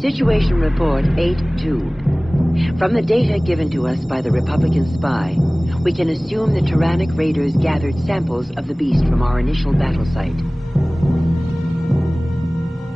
Situation report 8-2. From the data given to us by the Republican spy, we can assume the Turanic Raiders gathered samples of the beast from our initial battle site.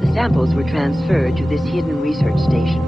The samples were transferred to this hidden research station.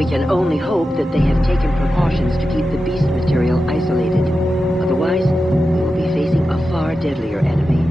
We can only hope that they have taken precautions to keep the beast material isolated. Otherwise, we will be facing a far deadlier enemy.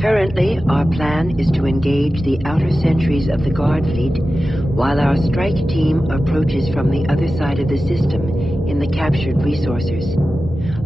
Currently, our plan is to engage the outer sentries of the Guard Fleet while our strike team approaches from the other side of the system in the captured resources.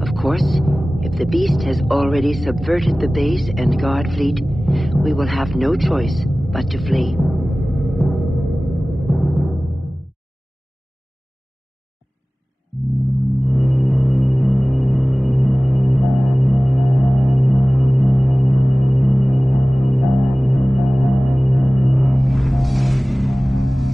Of course, if the beast has already subverted the base and Guard Fleet, we will have no choice but to flee.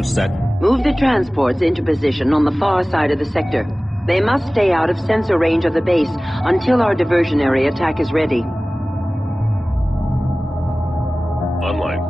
Launch set. Move the transports into position on the far side of the sector. They must stay out of sensor range of the base until our diversionary attack is ready. Online.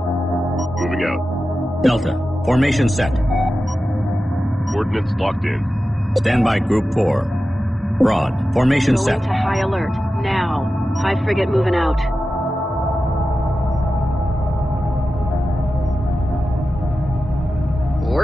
Moving out. Delta. Formation set. Coordinates locked in. Standby Group 4. Broad. Formation Going set. to high alert. Now. High frigate moving out.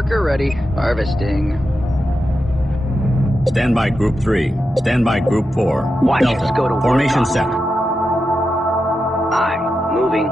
Worker ready. Harvesting. Standby Group 3. Stand by Group 4. Watch Delta. us go to Formation on- set. Aye. Moving.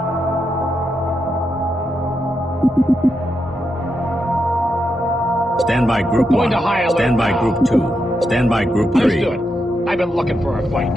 Stand by Group Going 1. to high alert Standby now. Group 2. Standby Group 3. Understood. I've been looking for a fight.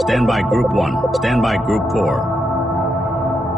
Stand by Group 1. Stand by Group 4.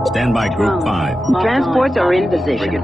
Standby Group 5. Transports are in position.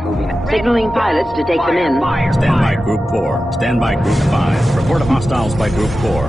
Signaling pilots to take them in. Stand by Group 4. Stand by Group 5. Report of hostiles by Group 4.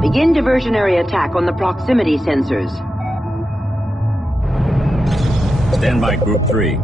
Begin diversionary attack on the proximity sensors. Stand by Group 3.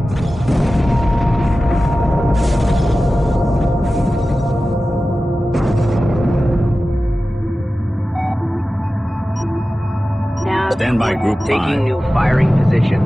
Now, Standby Group 5. Taking new firing position.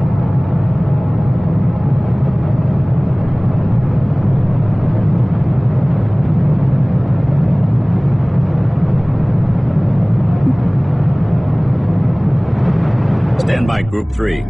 Standby Group 3.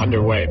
Underway.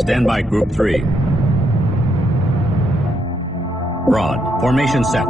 Standby Group 3. Broad. Formation set.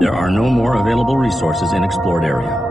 There are no more available resources in explored area.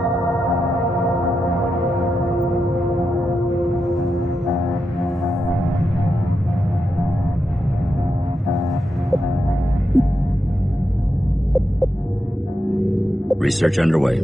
Research underway.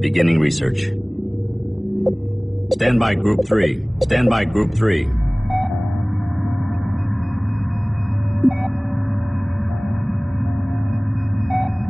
Beginning research. Standby Group 3. Stand by Group 3.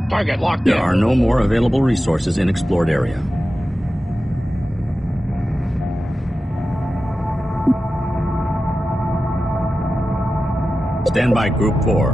Target locked There in. are no more available resources in explored area. Stand by Group 4.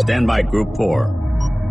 Stand by Group 4.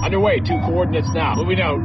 Underway. Two coordinates now. Moving out.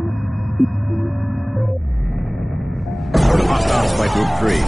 By Group 3.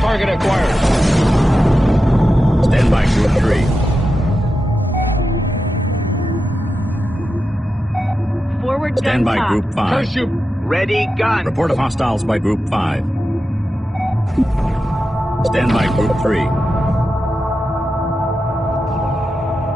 Target acquired. Stand by Group 3. forward Standby Group 5. Parachute. Ready, gun. Report of hostiles by Group 5. Stand by Group 3.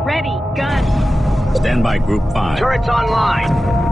Ready, gun. Stand by Group 5. Turrets online.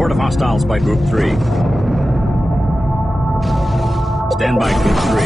Report of hostiles by Group 3. Stand by Group 3.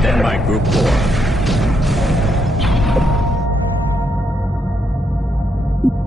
Stand by Group 4.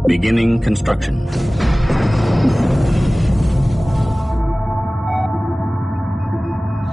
Beginning construction.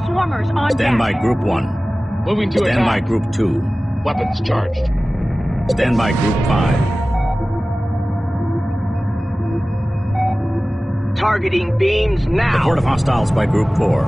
Swarmers on Standby Group 1. Moving to Standby attack. Group 2. Weapons charged. Stand by Group 5. Targeting beams now. Report of hostiles by Group 4.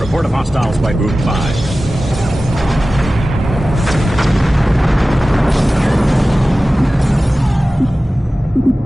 Report of hostiles by Group 5.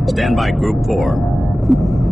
Stand by Group 4.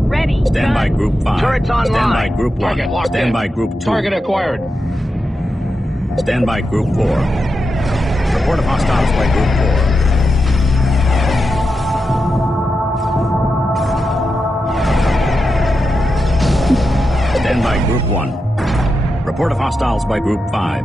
Ready. Stand by Group 5. Turrets online. Stand by. Group 1. Target locked Stand in. by Group 2. Target acquired. Stand by Group 4. Report of hostiles by Group 4. Stand by Group 1. Report of hostiles by Group 5.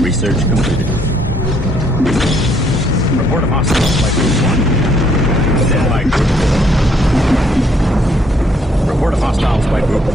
Research completed. Report of hostiles Report of hostiles by Group 4.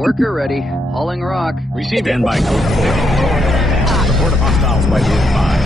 Worker ready. Hauling rock. Receiving. Stand by Group 4. Report of hostiles by Group 5.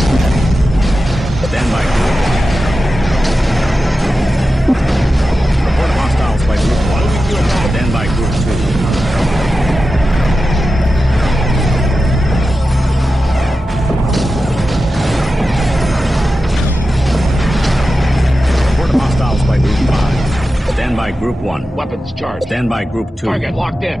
Group 1. Weapons charged. Stand by Group 2. Target locked in.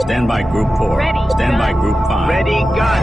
Stand by Group 4. Ready. Stand by Group 5. Ready, gun.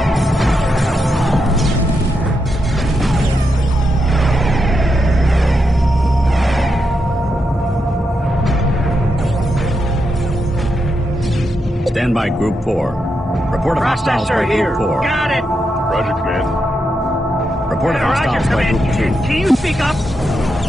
Stand by Group 4. Report of hostiles by Processor Group here. 4. Got it. Roger, Command. Report of Roger, by Command. Group 2. Can, can you speak up?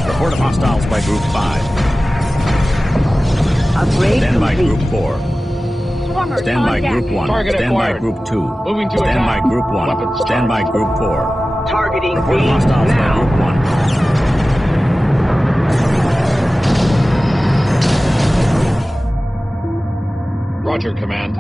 Report of hostiles by Group 5. Upgrade Stand by. Group 4. Swarmer Stand by. Group 1. Target Stand by. Group 2. Moving to Stand attack. by Group 1. Weapons Stand by. Group 4. Targeting Report of beams hostiles by Group now. 1. Roger, Command.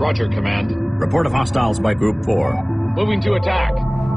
Roger, Command. Report of hostiles by Group 4. Moving to attack.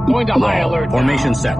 Going to high alert. now. Formation set.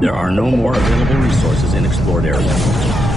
There are no more available resources in explored area.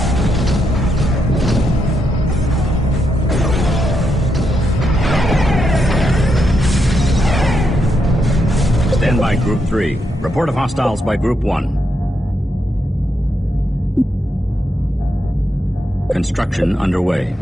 Stand by Group 3. Report of hostiles by Group 1. Construction underway.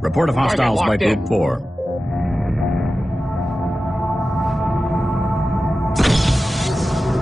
Report of hostiles by in. Group 4.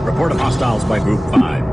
Report of hostiles by Group 5.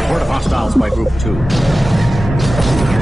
Report of hostiles by Group 2.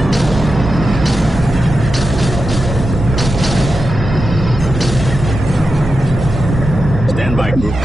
Stand by Group 3.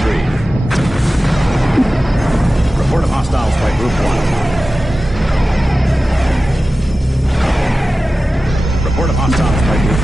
Report of hostiles by Group 1. Report of hostiles by Group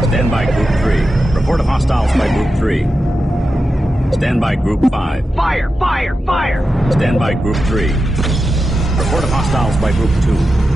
4. Stand by Group 3. Report of hostiles by Group 3. Stand by Group 5. Fire, fire, fire. Stand by Group 3. Report of hostiles by Group 2.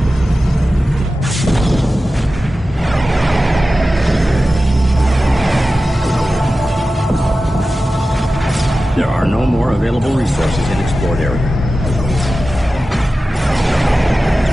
Resources in explored area.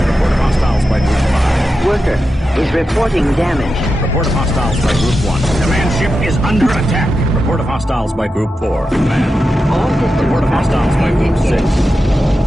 Report of hostiles by Group 5. Worker is reporting damage. Report of hostiles by Group 1. Command ship is under attack. Report of hostiles by Group 4. Command. All systems Report of hostiles by Group 6.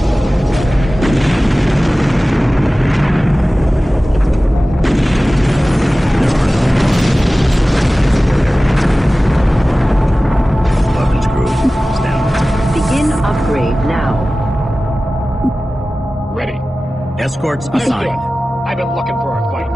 Escorts assigned. I've been looking for a fight.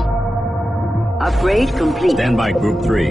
Upgrade complete. Stand by Group 3.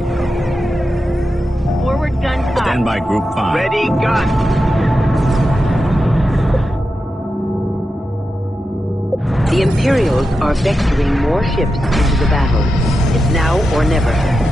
Forward gun up. Stand by Group 5. Ready, gun. The Imperials are vectoring more ships into the battle. It's now or never.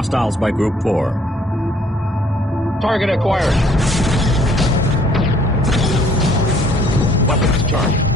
Hostiles by Group 4. Target acquired. Weapons charged.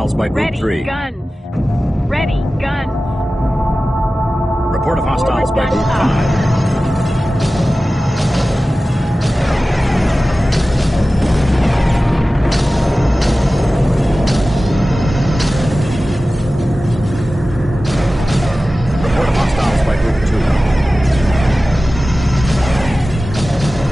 Report on of deck. hostiles by Group Ready, 3. guns. Ready, guns. Report of hostiles by Group 5. Report of hostiles by Group 2.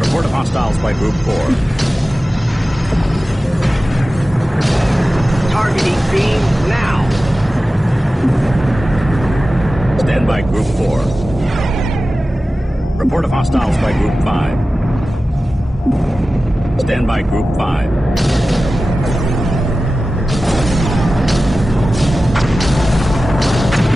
Report of hostiles by Group 4.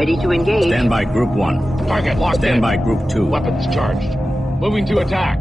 Ready to engage. Stand by Group 1. Target locked Stand in. by Group 2. Weapons charged. Moving to attack.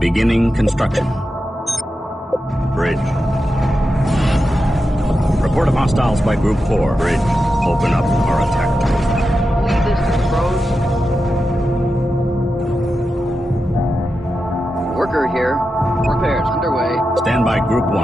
Beginning construction. Bridge. Report of hostiles by Group 4. Bridge. Open up or attack. Leave this to the pros. Worker here. Repairs underway. Stand by Group 1.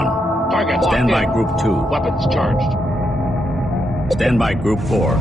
Target locked Stand by in. Group 2. Weapons charged. Stand by Group 4.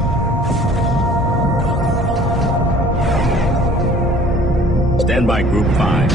Stand by Group 5.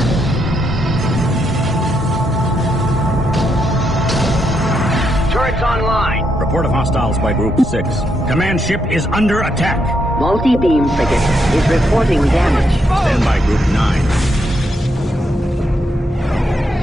Turrets online. Report of hostiles by Group 6. Command ship is under attack. Multi-beam frigate is reporting damage. Stand by Group 9.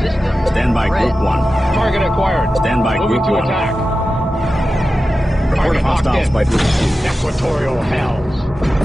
System. Stand by red. Group 1. Target acquired. Stand by Moving Group to 1. attack. Report of hostiles by Group 2. Equatorial hells.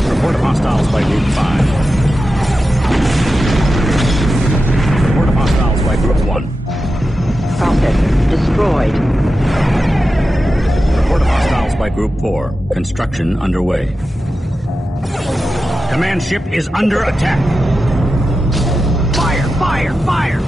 Report of hostiles by Group 5. Report of hostiles by Group 1. Process destroyed. Report of hostiles by Group 4. Construction underway. Command ship is under attack. Fire, fire, fire.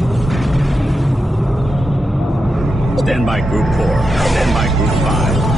Stand by Group 4. Stand by Group 5.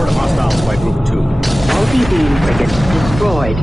Report of hostiles by Group 2. Multi-beam frigate destroyed.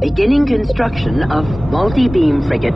Beginning construction of multi-beam frigate.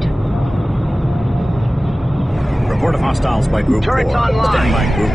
Report of hostiles by Group Turrets 4. online. Stand by Group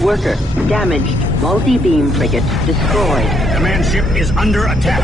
4. Worker damaged. Multi-beam frigate destroyed. Command ship is under attack.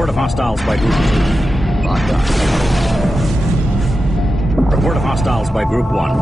Report of hostiles by Group 2. Locked on. Report of hostiles by Group 1.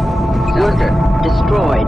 Worker destroyed.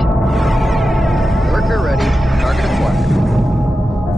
Worker ready. Target acquired.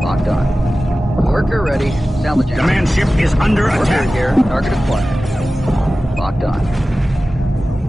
Locked on. Worker ready. Salvaging. Command ship is under Worker attack. here. Target acquired. Locked on.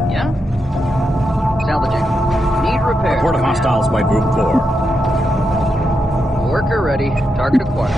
Yeah? Salvaging. Need repair. Report of hostiles by Group 4. Worker ready. Target acquired.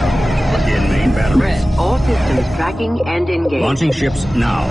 In main batteries. Red. All systems tracking and engaged. Launching ships now.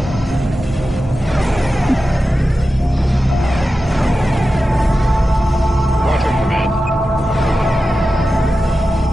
Roger, command.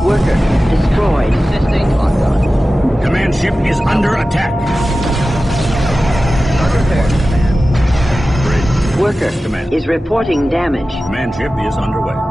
Worker destroyed. Assisting. Locked on. Command ship is under attack. Target repairs. Command. Worker Command. is reporting damage. Command ship is underway.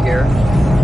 Here.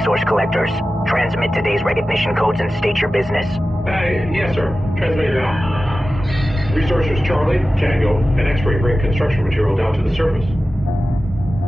Resource collectors. Transmit today's recognition codes and state your business. Uh, yes, sir. Transmit now. Resources Charlie, Tango, and X-Ray bring construction material down to the surface.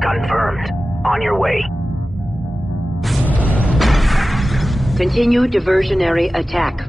Confirmed. On your way. Continue diversionary attack.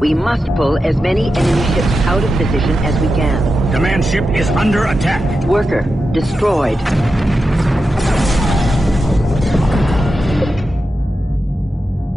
We must pull as many enemy ships out of position as we can. Command ship is under attack. Worker, destroyed.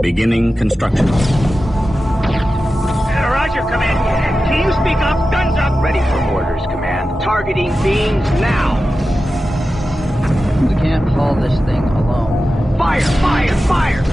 Beginning construction. Roger, Command. Can you speak up? Guns up! Ready for orders, Command. Targeting beams now. We can't haul this thing alone. Fire, fire, fire!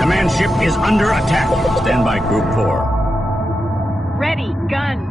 Command ship is under attack. Stand by Group 4. Ready, guns.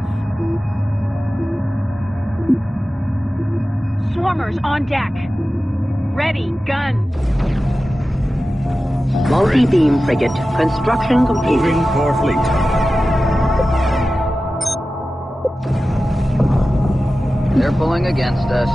Swarmers on deck. Ready, guns. Multi-beam frigate. Construction complete. Moving for fleet. They're pulling against us.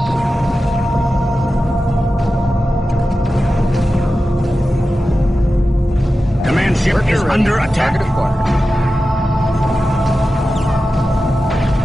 Command ship Worker is ready. under Target attack. acquired.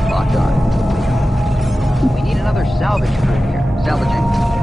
Locked on. We need another salvage crew here. Salvaging.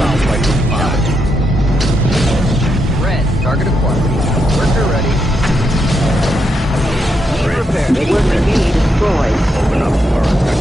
Hostiles by Group 5. Red. Target acquired. Worker ready. Need repairs. Worker B destroyed. Open up for attack.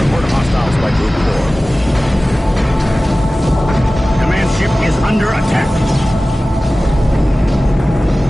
Report hostiles by Group 4. Command ship is under attack.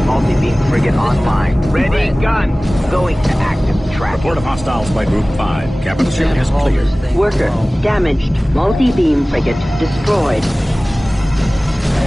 Multi-beam frigate online. Ready, Red. gun. Going to active tracking. Report of hostiles by Group 5. Capital ship has cleared. Worker, damaged. Multi-beam frigate destroyed.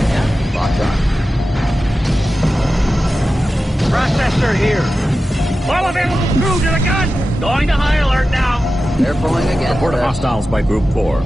Yeah, on. Processor here. All available crew to the gun. Going to high alert now. They're pulling against Report of hostiles by Group 4.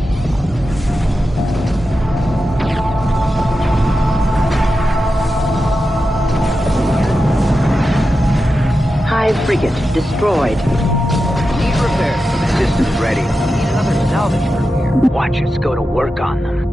Hive frigate destroyed. Need repairs. Systems ready. Need another salvage crew here. Watch us go to work on them.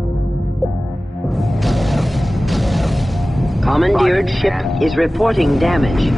Commandeered Roger, ship man. is reporting damage.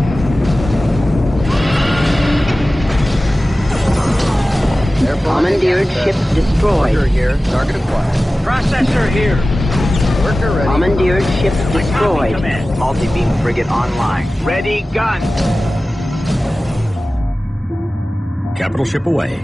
They're Commandeered against ship us. destroyed. Worker here. Target acquired. Processor here. Worker ready. Commandeered ship destroyed. Multi-beam frigate online. Ready, gun. Capital ship away. We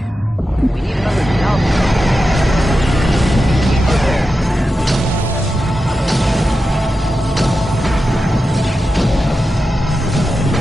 need another salvage. Need repairs. Command.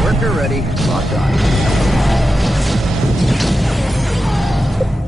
Worker ready. Locked on.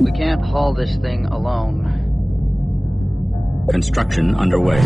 We can't haul this thing alone. Construction underway.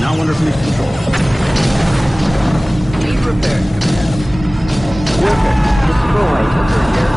Now under fleet control. Need repairs, Command. Worker destroyed. Worker here.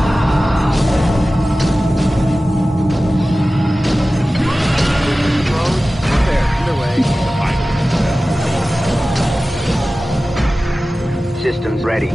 Repairs underway. Systems ready.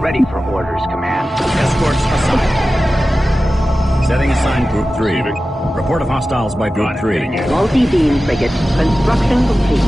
Ready for orders, Command. Escorts assigned. Setting assigned Group 3. Report of hostiles by Group 3. Multi-beam frigate. Construction complete.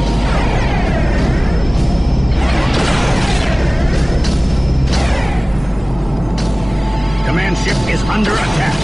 Command ship is under attack.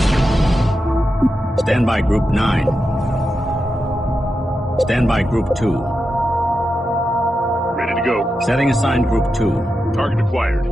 Stand by Group 9. Stand by Group 2. Ready to go. Setting assigned Group 2. Target acquired.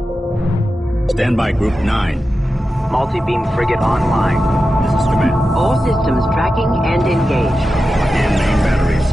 Stand by Group 9. Multi-beam frigate online. This is command. All systems tracking and engaged. And main batteries.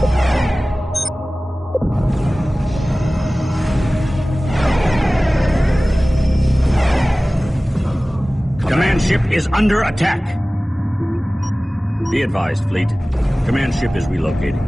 Command ship is under attack. Be advised, fleet. Command ship is relocating.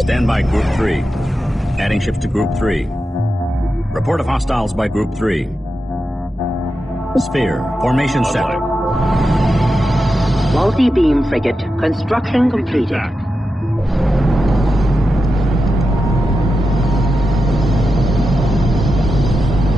Stand by Group 3. Adding ships to Group 3. Report of hostiles by Group 3. Sphere. Formation set. Multi-beam frigate. Construction completed. Attack.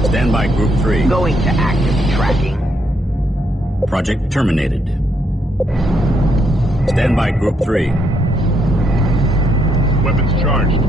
Stand by Group 3. Going to active tracking. Project terminated. Stand by Group 3. Weapons charged.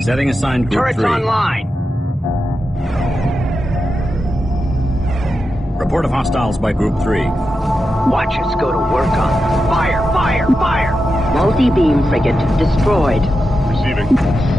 Setting assigned Group Turrets 3. online. Report of hostiles by Group 3. Watch us go to work on them. Fire, fire, fire! Multi-beam frigate destroyed. Receiving.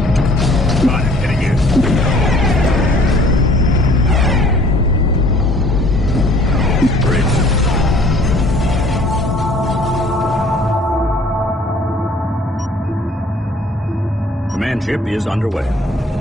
Command ship is underway.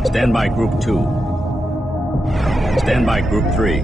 Stand by Group 2. Stand by Group 3.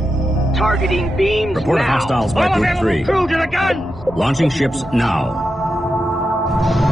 Targeting beams Report of now. hostiles by All Group 3. crew to the guns! Launching ships now.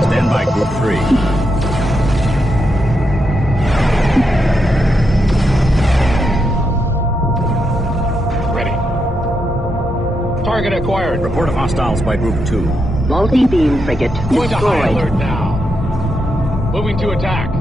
Stand by Group 3. Ready. Target acquired. Report of hostiles by Group 2. Multi-beam frigate Going to high destroyed. alert now. Moving to attack.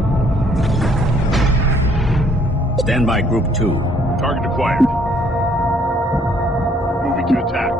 Stand by Group 2. Target acquired. Moving to attack.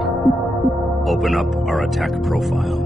Open up our attack profile.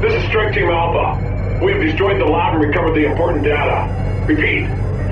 This is Strike Team Alpha. We have destroyed the lab and recovered the important data. Repeat,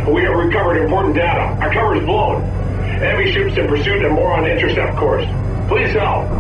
we have recovered important data. Our cover is blown. Enemy ships in pursuit and more on intercept course. Please help.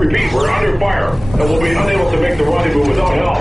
Repeat, we're under fire and we'll be unable to make the rendezvous without help.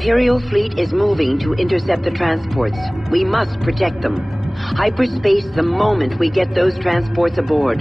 Imperial fleet is moving to intercept the transports. We must protect them. Hyperspace the moment we get those transports aboard.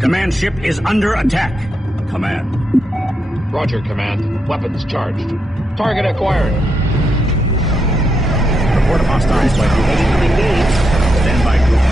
Command ship is under attack. Command. Roger, Command. Weapons charged. Target acquired. Report of hostiles by Group 2. Ready to engage. Stand by Group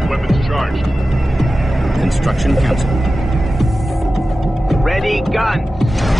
two. Weapons charged. Construction cancelled. Ready guns.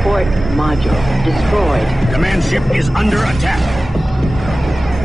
Support module destroyed. Command ship is under attack.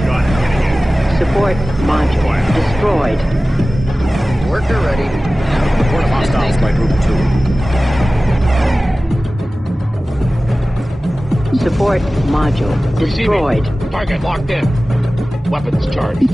Got it. Getting in. Support module destroyed. Worker ready. Report of hostiles by Group 2. Support module destroyed. Receiving. Target locked in. Weapons charged.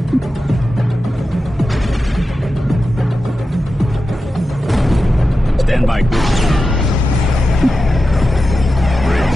Stand by Group 2.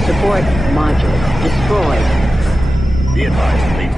Bridge. Support module destroyed. Be advised, fleet.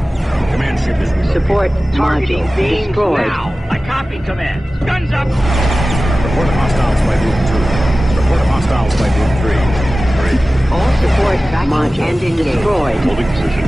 Command ship is relocated. Support Targeting module beams destroyed. now. I copy command. Guns up! Report of hostiles by Group 2. Report of hostiles by Group 3. Bridge. All support module destroyed. Holding position.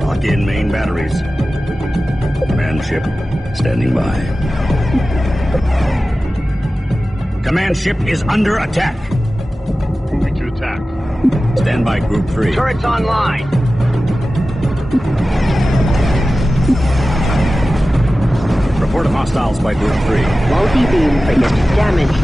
Lock in main batteries. Command ship standing by. Command ship is under attack. Moving to attack. Stand by Group 3. Turrets online. Report of hostiles by Group 3. Multi-beam frigate damaged.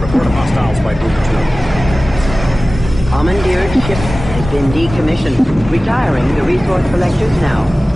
Report of hostiles by Group 2. Commandeered ship has been decommissioned. Retiring the resource collectors now.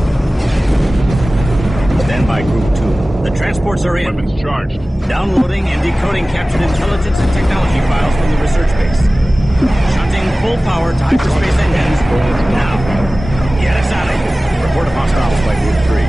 2. Stand by Group 2. The transports are in. Weapons charged. Downloading and decoding captured intelligence and technology files from the research base. Shunting full power to hyperspace engines now. Get us out of here. Report of hostiles by Group 3.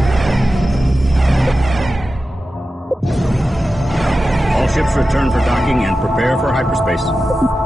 All ships return for docking and prepare for hyperspace.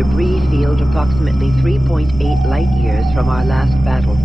Debris field approximately 3.8 light years from our last battle.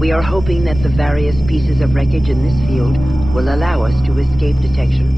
We are hoping that the various pieces of wreckage in this field will allow us to escape detection.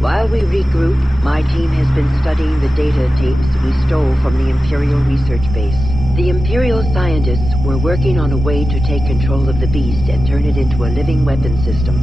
While we regroup, my team has been studying the data tapes we stole from the Imperial Research Base. The Imperial scientists were working on a way to take control of the beast and turn it into a living weapon system.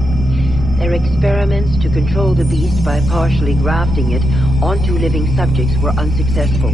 Their experiments to control the beast by partially grafting it onto living subjects were unsuccessful.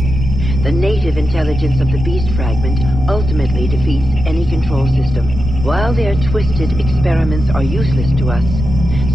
The native intelligence of the beast fragment ultimately defeats any control system. While their twisted experiments are useless to us,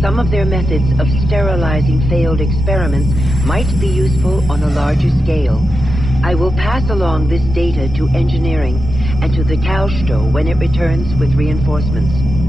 some of their methods of sterilizing failed experiments might be useful on a larger scale. I will pass along this data to engineering and to the Kalsto when it returns with reinforcements.